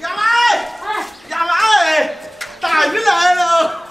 亚麻，亚麻哎，大鱼来了！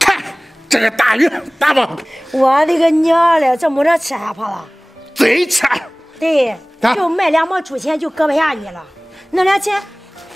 看这个大鱼大不？我的个娘嘞，这没这吃还怕了？真吃！对，啊就卖两毛出钱就搁不下你了。那俩钱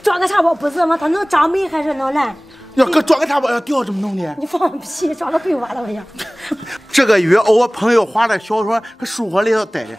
装个茶包不是吗？它能长霉还是能烂？要搁装个茶包要掉怎么弄的？你放屁，装个被窝了我想。这个鱼我朋友画的小说搁书盒里头逮的，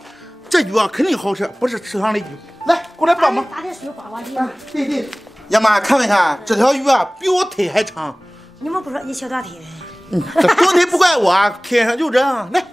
这鱼啊肯定好吃，不是池塘的鱼。来，过来帮忙。打点水刮刮地。对对。呀妈，看没看这条鱼啊，比我腿还长。你们不说你小短腿的？嗯，这短腿不怪我啊，天生就这样。来。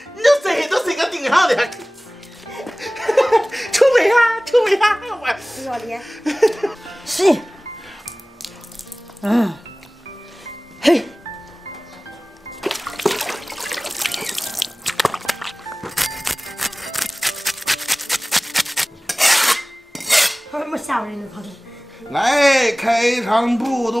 来开场步都。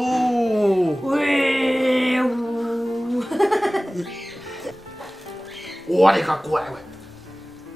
喂呜！我的个乖乖，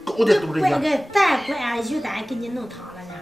狗的肚子乖样。个蛋乖鱼蛋给你弄汤了呢。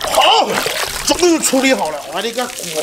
好，终于处理好了，我的个乖乖。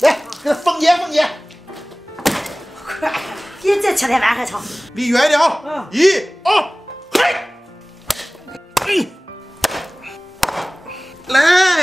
来，给它封严封严，快，比这吃的碗还长。离远一点啊！嗯一、二，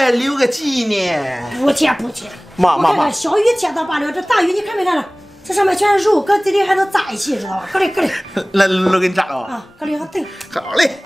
来留个纪念。不贴不贴。妈妈小鱼贴倒罢了，这大鱼你看没看着？这上面全是肉，搁嘴里还能扎一起，知道吧？搁里搁里来，都给你扎了。啊，搁里还炖。好嘞。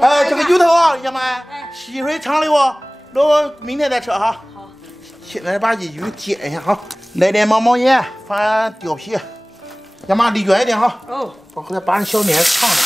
哎，这个鱼头啊，爷们哎，吸水长流啊，等我明天再吃哈。好。现在把这鱼煎一下哈，来点毛毛盐，放貂皮。爷妈离远一点哈，哦，我回来把那小面烫了。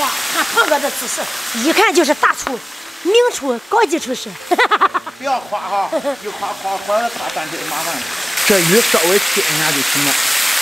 哇，看胖哥这姿势，一看就是大厨、名厨、高级厨师。不要夸哈，一夸夸夸了大半天麻烦了。这鱼稍微煎一下就行了。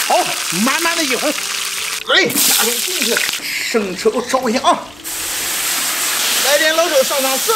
好，满满的一盆。哎，加入进去，生抽烧一下啊。来点老抽上上色，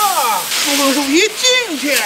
猪肉肉一进去，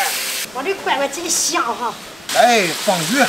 我的乖乖真香哈！来放鱼。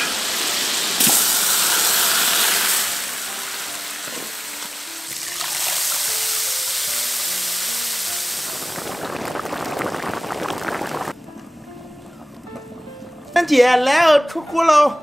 三姐来哦，出锅喽！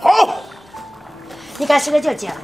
好，你看是个叫姐的，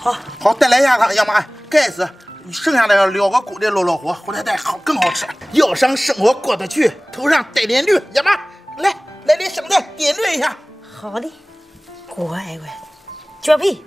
好，好，再来一下它，要妈盖死，剩下的要撂个锅里落落火，回来再好更好吃。要想生活过得去，头上带点绿，要妈来来点香菜点缀一下。好的，乖乖，脚皮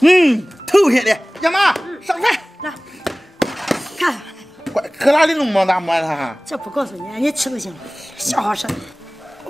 嗯，头下的，要妈上菜。来，看，快，可哪里弄么大馍它？这不告诉你，你吃就行了，小好吃。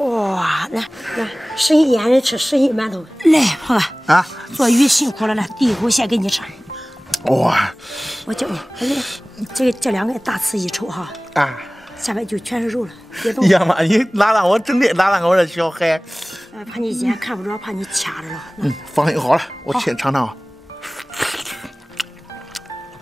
哇，来来，十一烟人吃十一馒头，来，胖哥，啊，做鱼辛苦了，来，第一口先给你吃。哇我教你，哎呀这个这两个大刺一抽哈，啊！下面就全是肉了，别动。呀妈，你拉拉我整天拉拉我这小孩？哎，怕你眼看不着，怕你掐着了。嗯，放心好了，我先尝尝啊。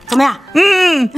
怎么样？嗯，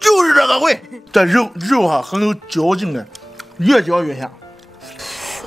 就是这个味，这肉肉哈很有嚼劲的，越嚼越香。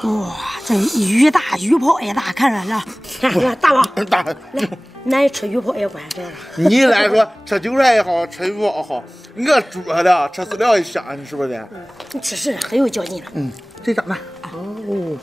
哇，这鱼大鱼泡也大，看着了，看看大王，大，来，男人吃鱼泡也管知道吧？你来说 吃韭菜也好，吃鱼也好，我煮的吃饲料也香，你是不是？你吃是很有嚼劲的。嗯，这张吧。哦，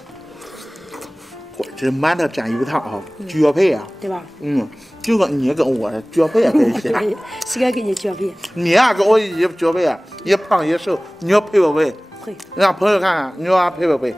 我这馒头蘸鱼汤哈，绝配啊！对吧？嗯，就跟你跟我绝配啊，在一起。谁敢跟你绝配？你呀、跟我一绝配啊，也胖也瘦，你要配不配？会，让朋友看看，你说俺配不配？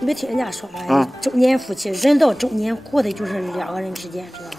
没听人家说吗？啊中年夫妻，人到中年过的就是两个人之间，知道吧？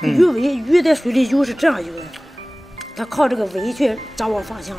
嗯鱼尾鱼在水里游是这样游的，它靠这个尾去掌握方向。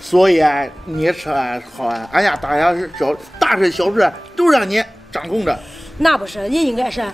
所以啊，你吃啊好啊，俺家大小事小大事小事都让你掌控着，那不是，你应该是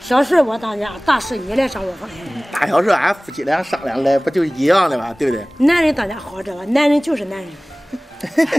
小事我当家，大事你来掌握方向。大小事俺夫妻俩商量来，不就一样的吗？对不对？男人当家好着吧？男人就是男人。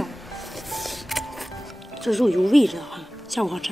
这肉有味，知道吧？香不好吃？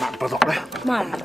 那不早了，妈了，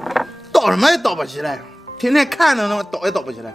倒什么也倒不起来，天天看着那么倒也倒不起来。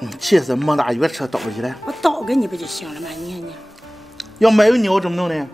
嗯，气死孟大越吃倒不起来。我倒给你不就行了吗？你看你，要没有你我怎么弄呢？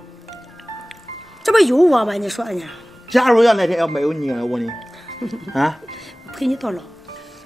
这不有我吗？你说呢？假如要那天要没有你了，我呢？啊？陪你到老。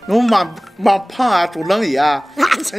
我妈妈胖啊，住冷椅啊，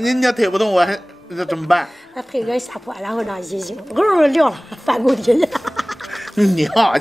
你你要推不动我，还那怎么办？还推个下坡，然后让一行，哦撂了，翻沟底去。你啊！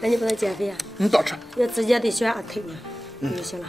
那你不能减肥啊？你多吃。要直接得学俺推呢，就行了。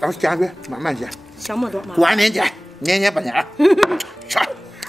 咱减肥，慢慢减。想么多嘛？过完年减，年年不减。吃，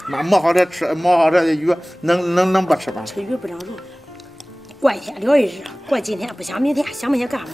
妈磨好这吃，磨好这鱼，能能能不吃吗？吃鱼不长肉。过一天聊一日，过今天不想明天，想明天干么？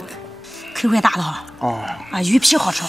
口味大的哈。哦。啊，鱼皮好吃。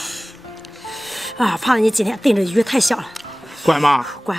啊，胖子，你今天炖这鱼太香了。乖吗？乖。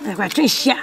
那块真鲜。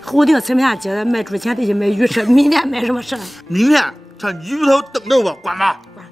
后定吃不下今卖猪钱得去买鱼吃，明天买什么吃？明天吃鱼头炖豆腐，管吗？管。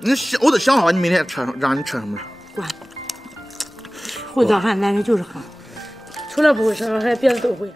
你想，我都想好你明天吃让你吃什么了。管。会做饭男人就是好，除了不会吃，还别的都会。